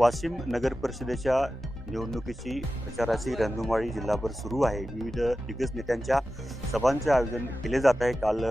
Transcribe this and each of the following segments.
वाशिम नगर परिषदेच्या निवडणुकीची प्रचाराची रणधुमाळी जिल्हाभर सुरू आहे. विविध दिग्गज नेत्यांच्या सभांचे आयोजन केले जात आहे. काल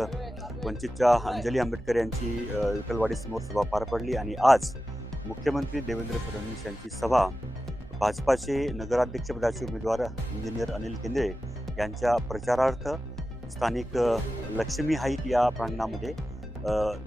वंचितच्या अंजली आंबेडकर यांची अ, विठ्ठलवाडीसमोर सभा पार पडली आणि आज मुख्यमंत्री देवेंद्र फडणवीस यांची सभा भाजपाचे नगराध्यक्षपदाचे उमेदवार इंजिनियर अनिल केंद्रे यांच्या प्रचारार्थ स्थानिक लक्ष्मी हाईट या प्रांगणामध्ये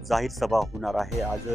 जाहीर सभा होणार आहे. आज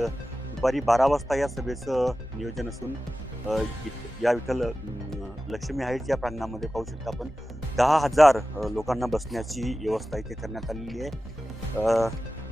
दुपारी बारा वाजता या सभेचं नियोजन असून या विठ्ठल लक्ष्मी हाईट या प्रांगणामध्ये पाहू शकता आपण. दहा हजार लोकांना बसण्याची व्यवस्था इथे करण्यात आलेली आहे.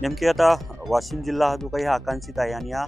नेमके आता वाशिम जिल्हा हा जो काही हा आकांक्षित आहे आणि या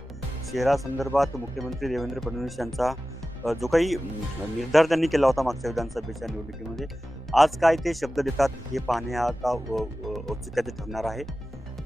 शहरासंदर्भात मुख्यमंत्री देवेंद्र फडणवीस यांचा जो काही निर्धार त्यांनी केला होता मागच्या विधानसभेच्या निवडणुकीमध्ये आज काय ते शब्द देतात हे पाहणे आता अ, औत्सुक्याचे ठरणार आहे.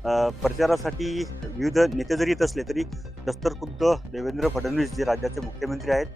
प्रचारासाठी विविध नेते जरी येत असले तरी दस्तरखुद्द देवेंद्र फडणवीस जे राज्याचे मुख्यमंत्री आहेत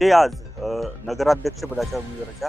ते आज नगराध्यक्षपदाच्या उमेदवाराच्या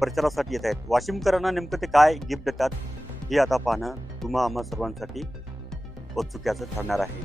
प्रचारासाठी येत आहेत. वाशिमकरांना नेमकं ते काय गिफ्ट देतात हे आता पाहणं तुम्हा आम्हा सर्वांसाठी औत्सुक्याचं ठरणार आहे.